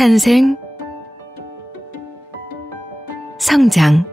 탄생, 성장,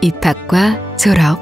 입학과 졸업.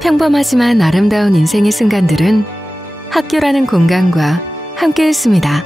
평범하지만 아름다운 인생의 순간들은 학교라는 공간과 함께 했습니다.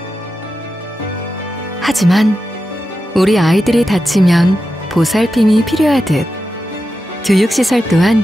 하지만 우리 아이들이 다치면 보살핌이 필요하듯 교육시설 또한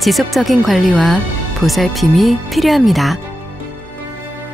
지속적인 관리와 보살핌이 필요합니다.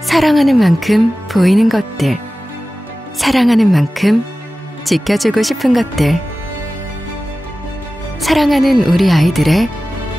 사랑하는 만큼 보이는 것들, 사랑하는 만큼 지켜주고 싶은 것들, 사랑하는 우리 아이들의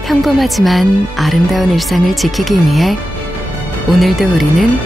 평범하지만 아름다운 일상을 지키기 위해 오늘도 우리는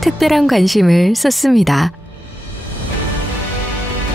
특별한 관심을 쏟습니다.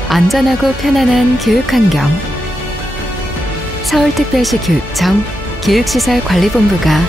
안전하고 편안한 교육 환경. 서울특별시 교육청 교육시설관리본부가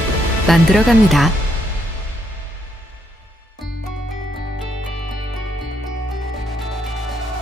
만들어갑니다.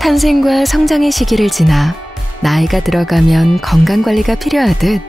탄생과 성장의 시기를 지나 나이가 들어가면 건강관리가 필요하듯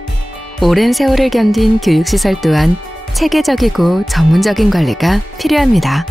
오랜 세월을 견딘 교육시설 또한 체계적이고 전문적인 관리가 필요합니다.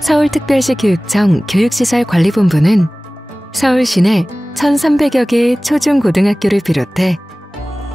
서울특별시 교육청 교육시설 관리본부는 서울 시 내 1,300여 개의 초중고등학교를 비롯해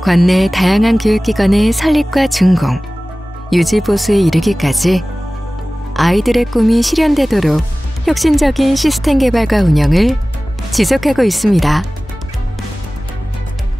관내 다양한 교육기관의 설립과 준공, 유지보수에 이르기까지 아이들의 꿈이 실현되도록 혁신적인 시스템 개발과 운영을 지속하고 있습니다.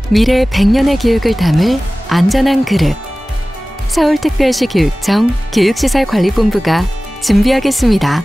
미래 100년의 교육을 담을 안전한 그릇. 서울특별시 교육청 교육시설관리본부가 준비하겠습니다.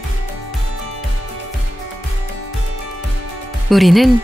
우리는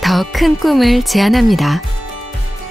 더 큰 꿈을 제안합니다.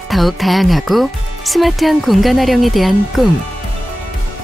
더욱 다양하고 스마트한 공간 활용에 대한 꿈.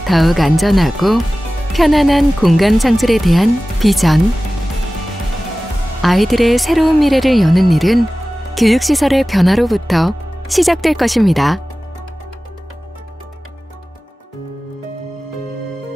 더욱 안전하고 편안한 공간 창출에 대한 비전. 아이들의 새로운 미래를 여는 일은 교육시설의 변화로부터 시작될 것입니다.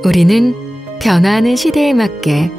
우리는 변화하는 시대에 맞게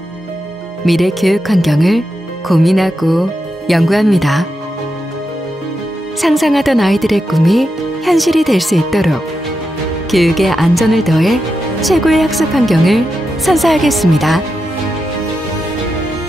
미래 교육 환경을 고민하고 연구합니다. 상상하던 아이들의 꿈이 현실이 될 수 있도록 교육의 안전을 더해 최고의 학습 환경을 선사하겠습니다.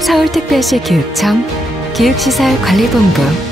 서울특별시 교육청 교육시설관리본부